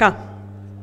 Ka,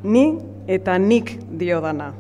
ni eta nik diodana.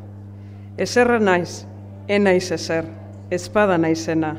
Ezerra naiz, enaiz ezer, ezpada naizena.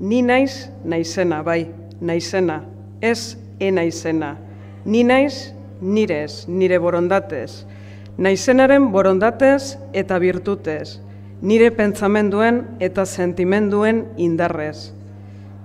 Ni naiz, naizena, bai, naizena, ez enaizena. Ni naiz, nirez, nire borondatez. Naizenaren borondatez eta birtutez. Nire pentsamenduen eta sentimenduen indarrez.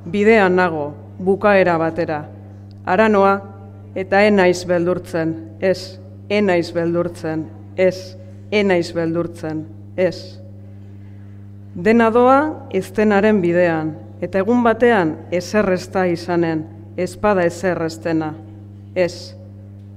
Bidean nago, bukaera batera. Aranoa eta enaiz beldurtzen, ez, enaiz beldurtzen, ez, enaiz beldurtzen, ez. Dena doa eztenaren bidean, eta egun batean ezer ez da izanen, ezpada ezer ez dena. Ez,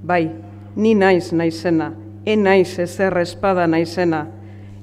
bai, ni naiz naizena, enaiz ezer espada naizena,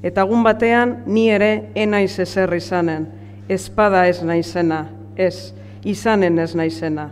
eta egun batean ni ere enaiz ezer izanen, espada ez naizena, ez, izanen ez naizena.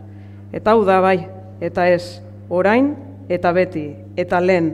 Eta hau da bai, eta ez, orain eta beti, eta lehen,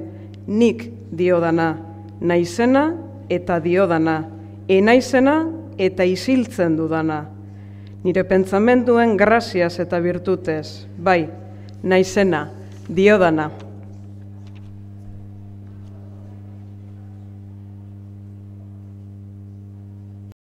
nik diodana, naizena eta diodana, enaizena eta isiltzen dudana. Nire pentsamenduen graziaz eta virtutez, bai, naizena, diodana.